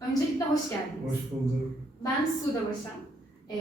Öncelikle hoş geldiniz. Hoş bulduk. Ben Sude Başan. Ee,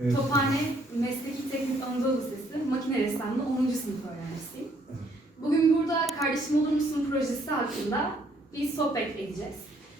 Evet. Tophane Mesleki Teknik Anadolu Lisesi Makine Ressamlığı 10. sınıf öğrencisiyim. Bugün burada Kardeşim Olur Musun projesi hakkında bir sohbet edeceğiz.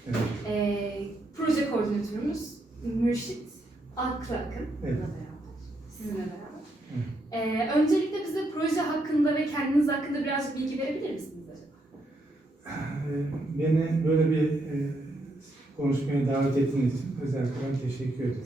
Evet. Ee, proje koordinatörümüz Mürşit Aklı Akın. Evet. Sizinle beraber. Ee, öncelikle bize proje hakkında ve kendiniz hakkında birazcık bilgi verebilir misiniz acaba? Ee, Beni böyle bir e, konuşmaya davet ettiğiniz için özellikle ben teşekkür ediyorum.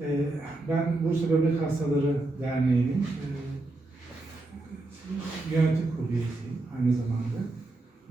Ee, Ben Bursa Böbrek Hastaları Derneği'nin e, yönetim kurulu üyesiyim aynı zamanda.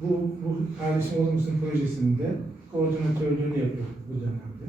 Bu, bu Kardeşim Olur Musun projesinde koordinatörlüğünü yapıyorum bu dönemde.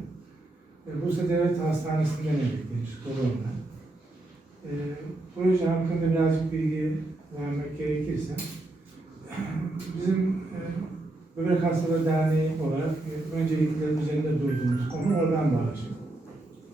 E, Bursa Devlet Hastanesi'nden emekliyim, Kolon'da. E, proje hakkında birazcık bilgi vermek gerekirse, bizim e, Böbrek Hastaları Derneği olarak e, öncelikle üzerinde durduğumuz konu organ bağışı.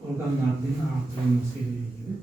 Organ naklinin arttırılması ile ilgili.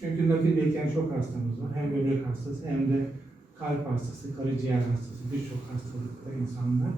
Çünkü nakil bekleyen çok hastamız var. Hem böbrek hastası hem de kalp hastası, karaciğer hastası, birçok hastalıkta insanlar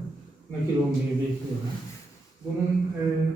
nakil olmayı bekliyorlar. Bunun e,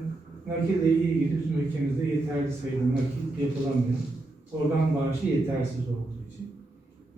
nakille ilgili bizim ülkemizde yeterli sayıda nakil yapılamıyor. Organ bağışı yetersiz için.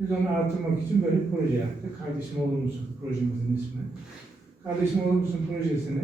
Biz onu artırmak için böyle bir proje yaptık. Kardeşim Olur Musun projemizin ismi. Kardeşim Olur Musun projesini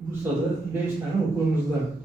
Bursa'da 5 tane okulumuzda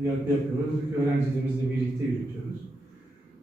e, yap- yapıyoruz. Öğrencilerimizle birlikte yürütüyoruz.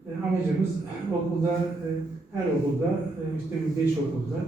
E, amacımız okulda, e, her okulda, işte 5 okulda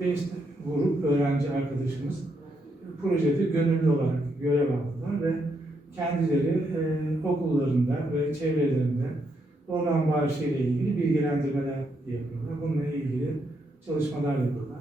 5 grup öğrenci arkadaşımız projede gönüllü olarak görev aldılar ve kendileri okullarında ve çevrelerinde organ bağışı ile ilgili bilgilendirmeler yapıyorlar. Bununla ilgili çalışmalar yapıyorlar.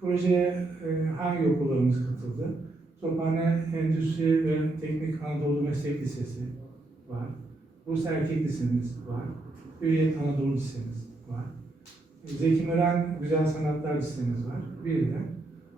Projeye e, hangi okullarımız katıldı? Tophane Endüstri ve Teknik Anadolu Meslek Lisesi var. Bursa Erkek Lisemiz var. Hürriyet Anadolu Lisemiz var. Zeki Müren Güzel Sanatlar Lisemiz var. Bir de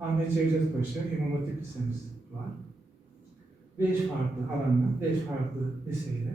Ahmet Cevdet Paşa İmam Hatip Lisemiz var. Beş farklı alanda, beş farklı liseyle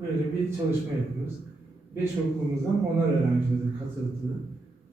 böyle bir çalışma yapıyoruz. Beş okulumuzdan onar öğrencimizin katıldığı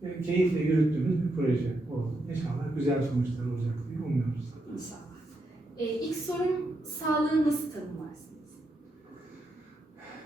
ve keyifle yürüttüğümüz bir proje oldu. İnşallah güzel sonuçlar olacak diye umuyoruz. İnşallah. Ee, ilk sorum sağlığı nasıl tanımlarsınız?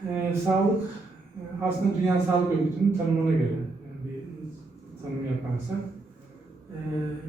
Ee, sağlık e, aslında Dünya Sağlık Örgütü'nün tanımına göre e, bir tanım yaparsak e,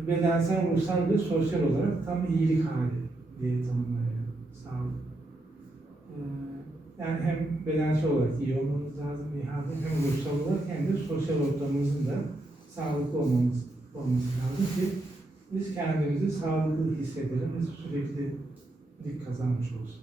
bedensel, ruhsal ve sosyal olarak tam iyilik hali diye tanımlanıyor sağlık. E, yani hem bedensel olarak iyi olmamız lazım bir halde hem ruhsal olarak hem de sosyal ortamımızın da sağlıklı olmamız olması lazım ki biz kendimizi sağlıklı hissedelim ve sürekli dik kazanmış olsun.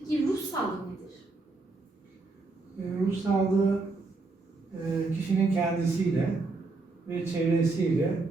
Peki ruh sağlığı nedir? E, Ruh sağlığı e, kişinin kendisiyle ve çevresiyle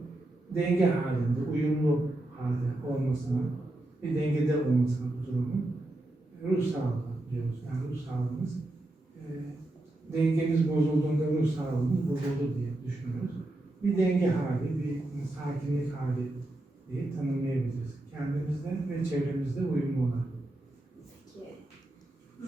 denge halinde, uyumlu halde olmasına, bir dengede olmasına bu durumun ruh sağlığı diyoruz. Yani ruh sağlığımız e, dengemiz bozulduğunda ruh sağlığımız bozuldu diye düşünüyoruz. Bir denge hali, bir sakinlik hali diye tanımlayabiliriz. Kendimizde ve çevremizde uyumlu olarak. Peki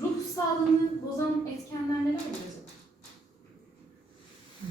ruh sağlığını bozan etkenler neler acaba?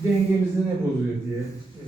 dengemizi ne bozuyor diye e,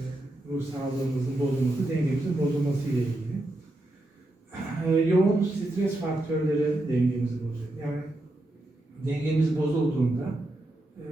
ruh sağlığımızın bozulması, dengemizin bozulması ile ilgili. E, yoğun stres faktörleri dengemizi bozuyor. Yani dengemiz bozulduğunda e,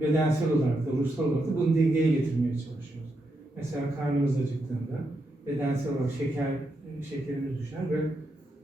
bedensel olarak da ruhsal olarak da bunu dengeye getirmeye çalışıyoruz. Mesela karnımız acıktığında bedensel olarak şeker e, şekerimiz düşer ve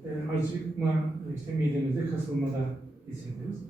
e, acıkma işte midemizde kasılmalar hissederiz.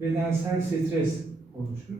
Bedensel stres oluşur.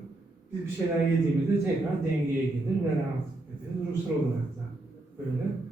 Biz bir şeyler yediğimizde tekrar dengeye gelir ve rahat ederiz. Ruhsal olarak da böyle.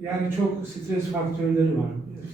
Yani çok stres faktörleri var.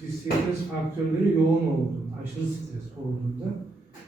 Stres faktörleri yoğun olduğunda, aşırı stres olduğunda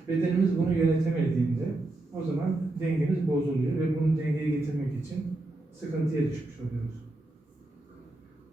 bedenimiz bunu yönetemediğinde o zaman dengemiz bozuluyor ve bunu dengeye getirmek için sıkıntıya düşmüş oluyoruz.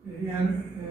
E, Yani e,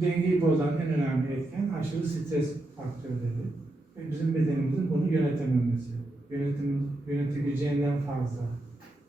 dengeyi bozan en önemli etken aşırı stres faktörleri ve bizim bedenimizin bunu yönetememesi yönetim, yönetebileceğinden fazla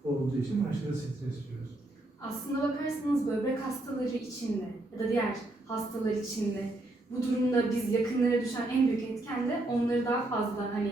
olduğu için aşırı stres diyoruz. Aslında bakarsanız böbrek hastaları içinde ya da diğer hastalar içinde bu durumda biz yakınlara düşen en büyük etken de onları daha fazla hani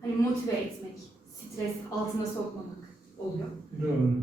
hani motive etmek, stres altına sokmamak oluyor. Doğru.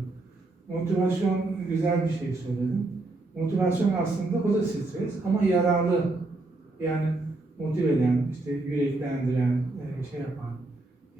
Motivasyon güzel bir şey söyledin. Motivasyon aslında o da stres ama yararlı. Yani motive eden, işte yüreklendiren, e, şey yapan,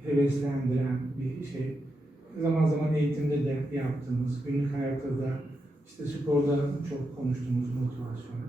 heveslendiren bir şey. Zaman zaman eğitimde de yaptığımız, günlük hayatta da, işte sporda çok konuştuğumuz motivasyon.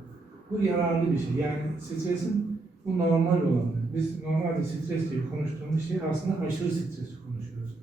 Bu yararlı bir şey. Yani stresin bu normal olanı. Biz normalde stres diye konuştuğumuz şey aslında aşırı stresi konuşuyoruz.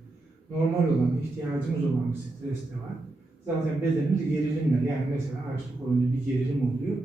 Normal olan, ihtiyacımız olan bir stres de var. Zaten bedenimiz gerilimler. Yani mesela açlık olunca bir gerilim oluyor.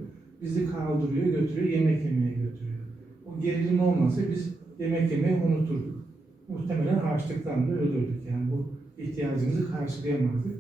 Bizi kaldırıyor, götürüyor, yemek yemeye götürüyor. O gerilim olmasa biz yemek yemeyi unuturduk. Muhtemelen açlıktan da ölürdük. Yani bu ihtiyacımızı karşılayamazdık.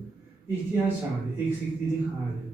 İhtiyaç hali, eksiklik hali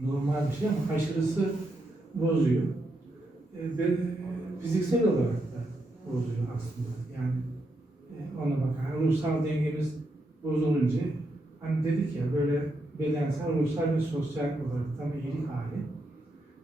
normal bir şey ama aşırısı bozuyor. E, ve fiziksel olarak da bozuyor aslında. Yani e, ona bakar. Ruhsal dengemiz bozulunca hani dedik ya böyle bedensel, ruhsal ve sosyal olarak tam iyilik hali.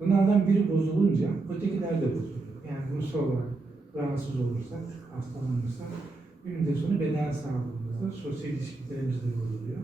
Bunlardan biri bozulunca ötekiler de bozuluyor. Yani ruhsal olarak rahatsız olursak, hastalanırsak bir müddet sonra beden sağlığımızda, sosyal ilişkilerimiz de bozuluyor.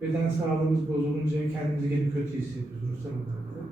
Beden sağlığımız bozulunca kendimizi gene kötü hissediyoruz ruhsal olarak da.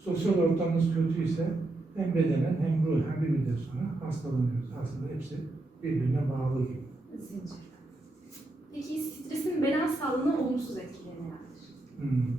Sosyal ortamımız kötüyse hem bedenen hem ruhen bir müddet sonra hastalanıyoruz. Aslında hepsi birbirine bağlı gibi. Zincir. Peki stresin beden sağlığına olumsuz etkileri nelerdir? Hmm.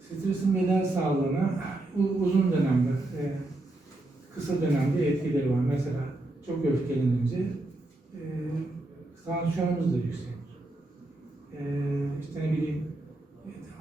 Stresin beden sağlığına uzun dönemde, e, kısa dönemde etkileri var. Mesela çok öfkelenince e, tansiyonumuz da yükselir. E, işte ne bileyim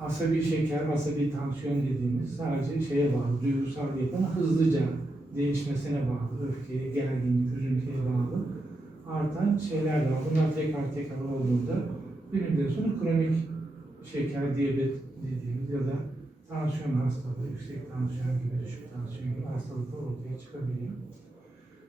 asabi şeker, asabi tansiyon dediğimiz sadece şeye bağlı, duygusal değil ama hızlıca değişmesine bağlı, öfkeye, gerginlik, üzüntüye bağlı artan şeyler de var. Bunlar tekrar tekrar olduğunda bir müddet sonra kronik şeker, diyabet dediğimiz ya da tansiyon hastalığı, yüksek tansiyon gibi, düşük tansiyon gibi hastalıklar ortaya çıkabiliyor.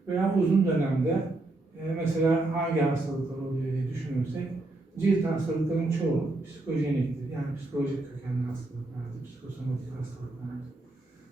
Veya uzun dönemde e, mesela hangi hastalıklar oluyor diye düşünürsek cilt hastalıkların çoğu psikojeniktir. Yani psikolojik kökenli hastalıklardır, psikosomatik hastalıklardır.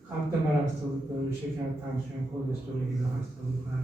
Kalp damar hastalıkları, şeker, tansiyon, kolesterol gibi hastalıklar,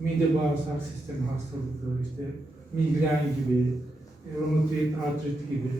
mide bağırsak sistemi hastalıkları, işte migren gibi, e, romatoid artrit gibi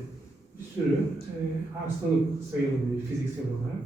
bir sürü e, hastalık sayılabilir fiziksel olarak.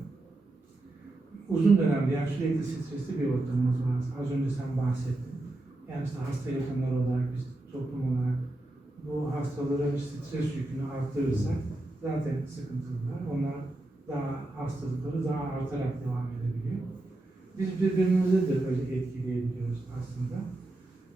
Uzun dönemde yani sürekli stresli bir ortamımız var. Az önce sen bahsettin. Yani işte hasta yakınlar olarak biz toplum olarak bu hastalara stres yükünü arttırırsak zaten sıkıntılılar. Onlar daha hastalıkları daha artarak devam edebiliyor. Biz birbirimizi de böyle etkileyebiliyoruz aslında.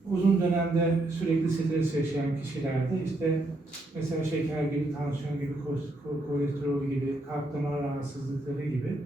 Uzun dönemde sürekli stres yaşayan kişilerde işte mesela şeker gibi, tansiyon gibi, kol- kolesterol gibi, kalp damar rahatsızlıkları gibi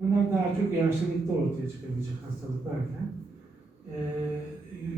bunlar daha çok yaşlılıkta ortaya çıkabilecek hastalıklarken eee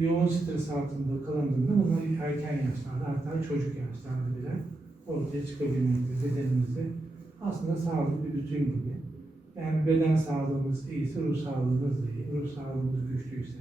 yoğun stres altında kalındığında bunlar erken yaşlarda hatta çocuk yaşlarda bile ortaya çıkabilmektedir bedenimizde. Aslında sağlıklı bir bütün gibi. Yani beden sağlığımız iyiyse ruh sağlığımız da iyi. Ruh sağlığımız güçlüyse,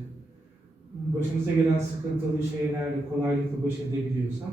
başımıza gelen sıkıntılı şeylerle kolaylıkla baş edebiliyorsak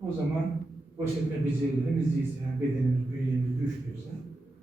o zaman baş etme becerilerimiz iyiyse, yani bedenimiz, bünyemiz güçlüyse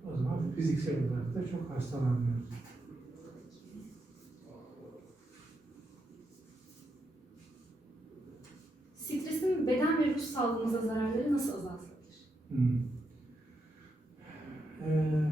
o zaman fiziksel olarak da çok hastalanmıyoruz. Stresin beden ve ruh sağlığımıza zararları nasıl azaltılır? Hmm. Ee,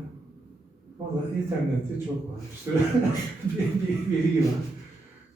Valla internette çok var. İşte bir, bir bilgi var.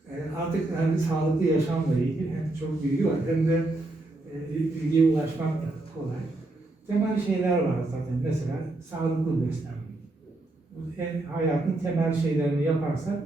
Ee, artık hem sağlıklı yaşamla ilgili hem çok bilgi var hem de e, bilgiye ulaşmak da kolay. Temel şeyler var zaten. Mesela sağlıklı beslenme. En- hayatın temel şeylerini yaparsak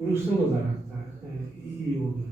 ruhsal olarak da e, iyi oluruz.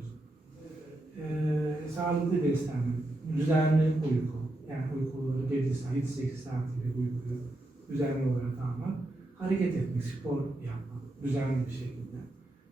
Ee, sağlıklı beslenme, düzenli uyku, yani uykuları belli saat, 7-8 saat gibi uykuyu düzenli olarak almak, hareket etmek, spor yapmak düzenli bir şekilde.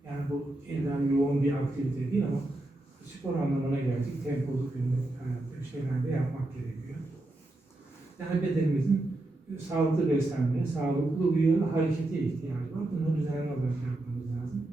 Yani bu illa yoğun bir aktivite değil ama spor anlamına gelecek tempolu günlük hayatta bir şeyler de yapmak gerekiyor. Yani bedenimizin sağlıklı beslenmeye, sağlıklı uyuyor, harekete ihtiyacı var. Bunu düzenli olarak yapmamız lazım.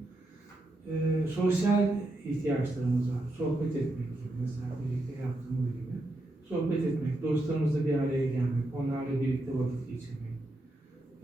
Ee, sosyal ihtiyaçlarımız var. Sohbet etmek gibi mesela birlikte yaptığımız gibi. Sohbet etmek, dostlarımızla bir araya gelmek, onlarla birlikte vakit geçirmek.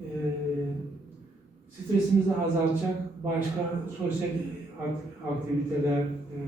Ee, stresimizi azaltacak başka sosyal ak- aktiviteler, e,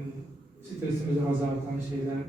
stresimizi azaltan şeyler,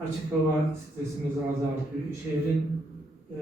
açık hava stresimizi azaltıyor. Şehrin e,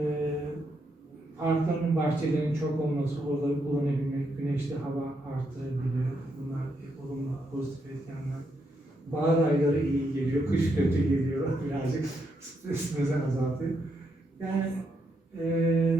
parkların, bahçelerin çok olması, orada bulunabilmek, güneşli hava artırabiliyor. Bunlar olumlu, pozitif etkenler. Bahar ayları iyi geliyor, kış kötü geliyor. Birazcık stresimizi azaltıyor. Yani eee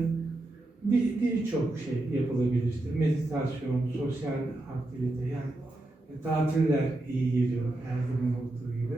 bir birçok şey yapılabilir işte. Meditasyon, sosyal aktivite yani tatiller iyi geliyor her zaman olduğu gibi.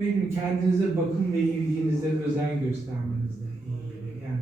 Bileyim kendinize bakım ve ilginize özen göstermeniz de iyi geliyor. Yani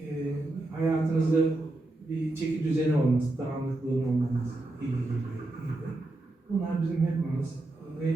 e, hayatınızda bir çeki düzeni olması, dağınıklığın olmaması iyi geliyor. Bunlar bizim hepimiz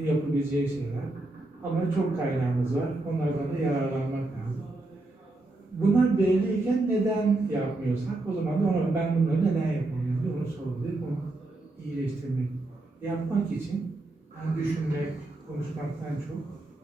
yapabileceği şeyler. Ama çok kaynağımız var. Onlardan da yararlanmak lazım. Bunlar böyleyken neden yapmıyorsak o zaman da ona ben bunları neden yapamıyorum diye onu sorgulayıp onu iyileştirmek. Yapmak için yani düşünmek, konuşmaktan çok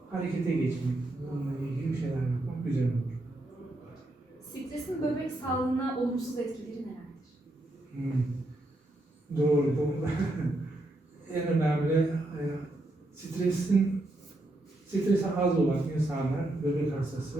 harekete geçmek, bununla ilgili bir şeyler yapmak güzel olur. Stresin böbrek sağlığına olumsuz etkileri nelerdir? Hmm. Doğru, bu en önemli e, stresin stresi az olan insanlar böbrek hastası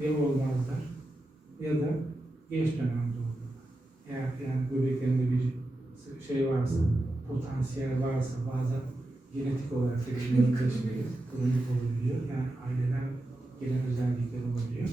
ya olmazlar ya da geç dönemde olurlar. Eğer yani böbreklerinde bir şey varsa, potansiyel varsa bazen genetik olarak da genetikleşmeyiz, kronik olabiliyor. Yani aileden gelen özellikler olabiliyor.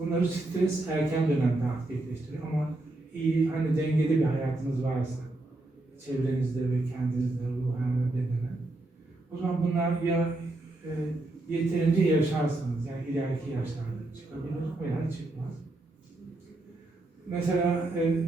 Bunları stres erken dönemde aktifleştiriyor ama iyi hani dengeli bir hayatınız varsa çevrenizde ve kendinizde ruhen ve bedenen o zaman bunlar ya e, yeterince yaşarsanız yani ileriki yaşlarda çıkabilir veya çıkmaz. Mesela e,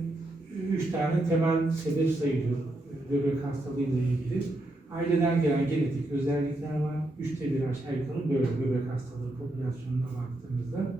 üç tane temel sebep sayılıyor e, böbrek hastalığıyla ilgili. Aileden gelen genetik özellikler var. Üçte bir aşağı yukarı böyle böbrek hastalığı popülasyonuna baktığımızda.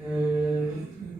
Ee,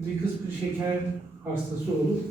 bir kısmı şeker hastası olup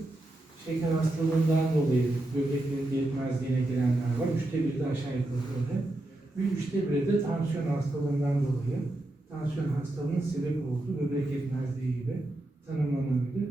şeker hastalığından dolayı böbreklerin yetmezliğine girenler var. Üçte bir de aşağı yukarı böyle. Ve üçte biri de tansiyon hastalığından dolayı tansiyon hastalığının sebep olduğu böbrek yetmezliği gibi tanımlanabilir.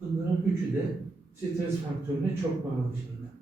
Bunların üçü de stres faktörüne çok bağlı şeyler.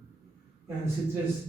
Yani stres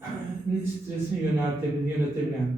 stresini yönetebilen, yönetebilen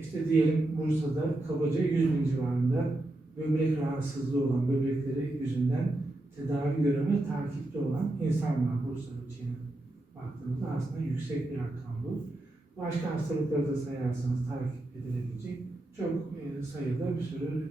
işte diyelim Bursa'da kabaca 100 bin civarında böbrek rahatsızlığı olan böbrekleri yüzünden tedavi göreme takipte olan insan var Bursa için baktığımızda aslında yüksek bir rakam bu. Başka hastalıkları da sayarsanız takip edilebilecek çok e, sayıda bir sürü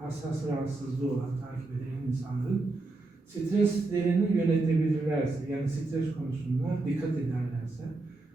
hassas rahatsızlığı olan takip edilen insanların streslerini yönetebilirlerse yani stres konusunda dikkat ederlerse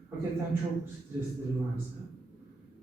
hakikaten çok stresleri varsa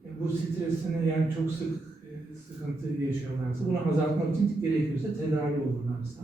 e, bu stresini yani çok sık sıkıntı yaşıyorlarsa bunu azaltmak için gerekiyorsa tedavi olurlarsa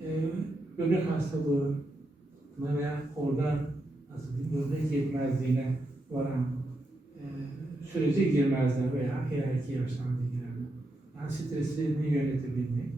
e, böbrek hastalığı veya oradan nasıl diyeyim böbrek yetmezliğine varan e, sürece girmezler veya ileriki yaşlarda girerler. Yani stresini yönetebilmek,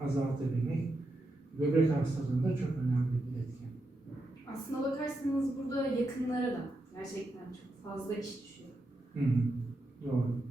azaltabilmek böbrek hastalığında çok önemli bir etken. Aslına bakarsanız burada yakınlara da gerçekten çok fazla iş düşüyor. Hı hı. Doğru.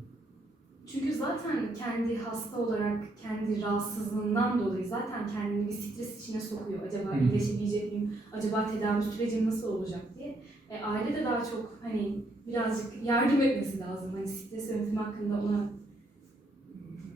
Çünkü zaten kendi hasta olarak, kendi rahatsızlığından dolayı zaten kendini bir stres içine sokuyor. Acaba Hı. iyileşebilecek miyim? Acaba tedavi sürecim nasıl olacak diye. E, aile de daha çok hani birazcık yardım etmesi lazım. Hani stres yönetimi hakkında ona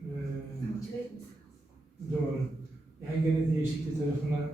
Ee, motive etmesi. Doğru. Yani gene değişiklik tarafına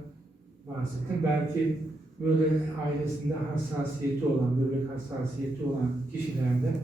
bahsettim. Belki böyle ailesinde hassasiyeti olan, böbrek hassasiyeti olan kişilerde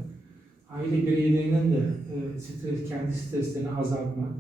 aile bireylerinin de e, stres, kendi streslerini azaltmak.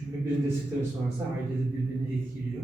Çünkü birinde stres varsa ailede birbirini etkiliyor.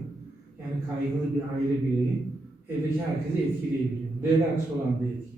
Yani kaygılı bir aile bireyi evdeki herkesi etkileyebiliyor. Relaks olan da etkiliyor.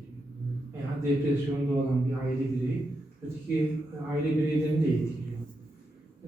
Veya depresyonda olan bir aile bireyi öteki aile bireylerini de etkiliyor.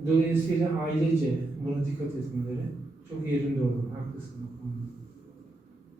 Dolayısıyla ailece buna dikkat etmeleri çok yerinde olur. Haklısın bu konuda.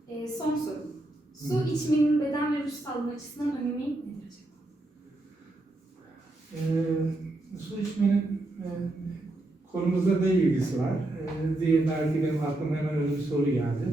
E, son soru. Su içmenin beden ve ruh sağlığı açısından önemi nedir acaba? Ee, su içmenin e, konumuzda da ilgisi var. Ee, diye belki benim aklıma hemen öyle bir soru geldi.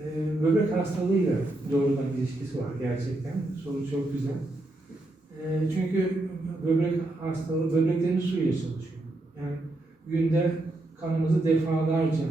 Ee, böbrek hastalığıyla doğrudan ilişkisi var gerçekten. Soru çok güzel. Ee, çünkü böbrek hastalığı, böbreklerimiz suyla çalışıyor. Yani günde kanımızı defalarca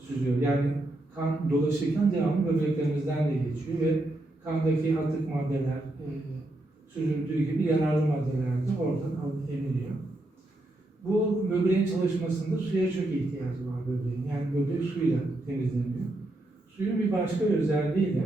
süzüyor. Yani kan dolaşırken devamlı böbreklerimizden de geçiyor ve kandaki atık maddeler, e, süzüldüğü gibi yararlı maddeler de oradan emiliyor. Bu böbreğin çalışmasında suya çok ihtiyacı var böbreğin. Yani böbrek suyla temizleniyor. Suyun bir başka özelliği de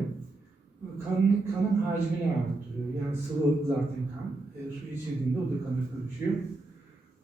kanın, kanın hacmini arttırıyor. Yani sıvı zaten kan. E, su içildiğinde o da kana karışıyor.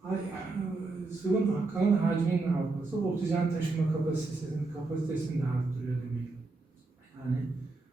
Ay, sıvının kanın hacminin artması oksijen taşıma kapasitesini, kapasitesini de arttırıyor demek. Yani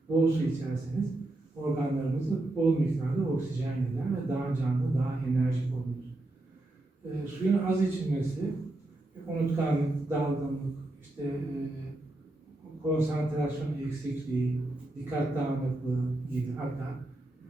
bol su içerseniz organlarımızı bol miktarda oksijen eder ve daha canlı, daha enerjik oluruz. E, suyun az içilmesi, unutkanlık, dalgınlık, işte e, konsantrasyon eksikliği, dikkat dağınıklığı gibi hatta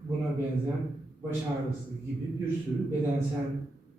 buna benzer baş ağrısı gibi bir sürü bedensel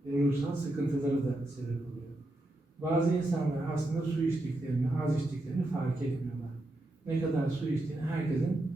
ve ruhsal sıkıntıları da sebep oluyor. Bazı insanlar aslında su içtiklerini, az içtiklerini fark etmiyorlar. Ne kadar su içtiğini herkesin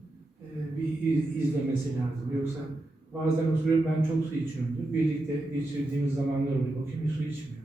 bir iz- izlemesi lazım. Yoksa bazen oturuyorum ben çok su içiyorum diyor. Birlikte geçirdiğimiz zamanlar oluyor. O kimi su içmiyor.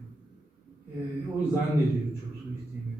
E, o zannediyor çok su içtiğini.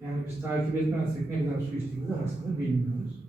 Yani biz takip etmezsek ne kadar su içtiğimizi aslında bilmiyoruz.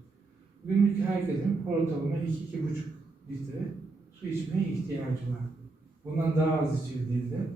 Günlük herkesin ortalama 2-2,5 litre su içmeye ihtiyacı var. Bundan daha az içildiğinde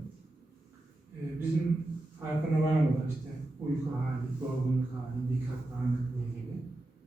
e, bizim farkına varmadan işte uyku hali, yorgunluk hali, dikkat dağınıklığı gibi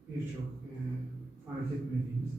birçok e, fark etmediğimiz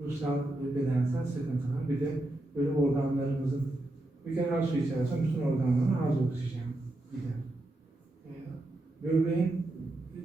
ruhsal ve bedensel sıkıntılar bir de böyle organlarımızın bir az su içersen bütün organlara az oksijen gider. E, böbreğin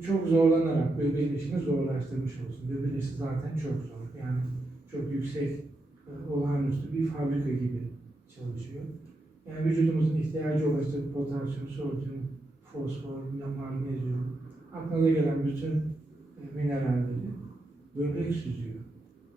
çok zorlanarak böbreğin işini zorlaştırmış olsun. Böbreğin işi zaten çok zor. Yani çok yüksek, e, olağanüstü bir fabrika gibi çalışıyor. Yani vücudumuzun ihtiyacı işte potasyum, sodyum, fosfor, magnezyum, aklınıza gelen bütün e, mineralleri böbrek süzüyor.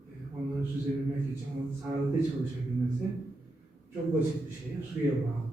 E, Onları süzebilmek için, onun sağlıklı çalışabilmesi çok basit bir şey. Suya bağlı.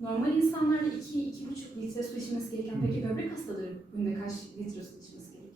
Normal insanlarda 2-2,5 litre su içmesi gereken peki böbrek hastaları günde kaç litre su içmesi gerekiyor?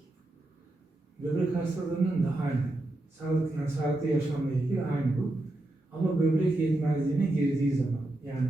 Böbrek hastalığının da aynı. Sağlık, yani sağlıklı yaşamla ilgili aynı bu. Ama böbrek yetmezliğine girdiği zaman, yani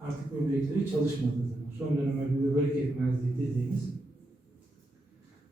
artık böbrekleri çalışmadığı zaman, son dönemde böbrek yetmezliği dediğimiz,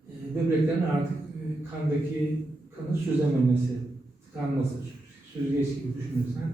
e, böbreklerin artık e, kandaki kanı süzememesi, tıkanması, süzgeç gibi düşünürsen,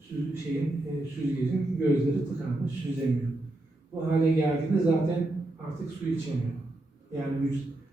süz, şeyin, e, süzgecin gözleri tıkanmış, süzemiyor. Bu hale geldiğinde zaten artık su içemiyor. Yani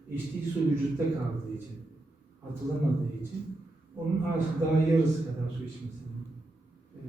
içtiği su vücutta kaldığı için, atılamadığı için onun az daha yarısı kadar su içmesini e,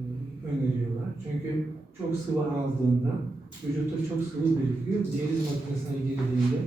öneriyorlar. Çünkü çok sıvı aldığında vücutta çok sıvı birikiyor. Diyaliz makinesine girdiğinde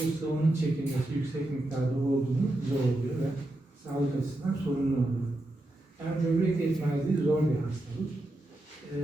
o sıvının çekilmesi yüksek miktarda olduğunu zor oluyor ve sağlık açısından sorunlu oluyor. Yani böbrek yetmezliği zor bir hastalık. E,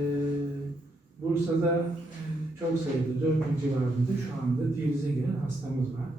Bursa'da e, çok sayıda, 4000 civarında şu anda diyalize giren hastamız var.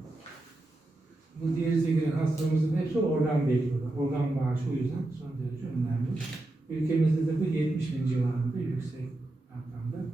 Bu diyalize giren hastamızın hepsi organ bekliyorlar. Organ bağışı o yüzden son derece önemli. Ülkemizde de bu 70 bin civarında yüksek rakamda.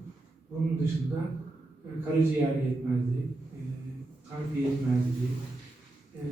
Bunun dışında e, karaciğer yetmezliği, kalp yetmezliği, e,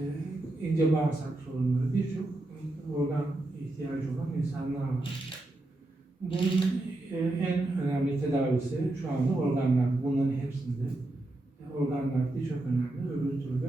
ince bağırsak sorunları birçok organ ihtiyacı olan insanlar var. Bunun e, en önemli tedavisi şu anda organ nakli. Bunların hepsinde e, organ nakli çok önemli. Öbür türlü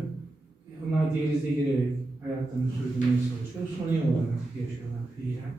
e, onlar diyalize girerek hayatlarını sürdürmeye çalışıyor. Suni olarak yaşıyorlar fiilen.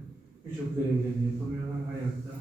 Birçok görevlerini yapamıyorlar. Hayatta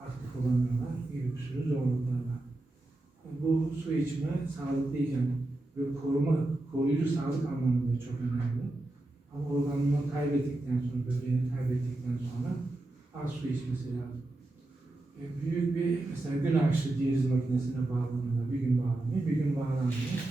aktif olamıyorlar bir sürü zorluklar var. Bu su içme sağlıklıyken ve koruma, koruyucu sağlık anlamında çok önemli. Ama organını kaybettikten sonra, böbreğini kaybettikten sonra az su içmesi lazım. E, büyük bir, mesela gün aşırı diyaliz makinesine bağlanıyor, bir gün bağlanıyor, bir gün bağlanmıyor.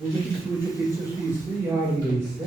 Burada iki buçuk litre su ise, yarın da ise,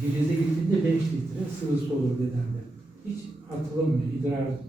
diyalize gittiğinde 5 litre sıvısı olur bedende. Hiç atılamıyor, idrar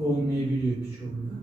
olmayabiliyor birçoğunda.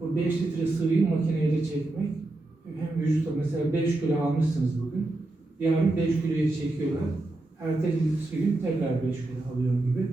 Bu 5 litre sıvıyı makineyle çekmek, hem vücutta mesela 5 kilo almışsınız bugün, yarın 5 kiloyu çekiyorlar. Ertesi gün tekrar 5 kilo alıyor gibi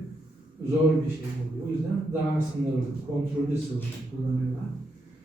zor bir şey oluyor. O yüzden daha sınırlı, kontrollü sıvı kullanıyorlar.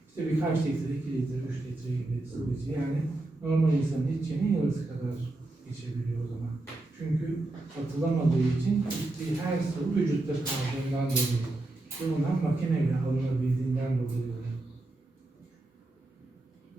İşte birkaç litre, 2 litre, 3 litre gibi sıvı içi. Yani normal insanın içeceğinin yarısı kadar içebiliyor o zaman. Çünkü atılamadığı için içtiği her sıvı vücutta kaldığından dolayı. Ve onlar makineyle alınabildiğinden dolayı.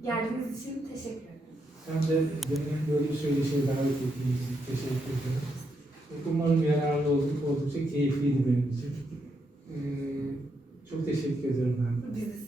Geldiğiniz için teşekkür ederim. Ben de beni böyle bir söyleşiye davet ettiğiniz için teşekkür ederim. Umarım yararlı olduk, oldukça keyifliydi benim için. Ee, Çok teşekkür ediyorum ben. Biz de teşekkür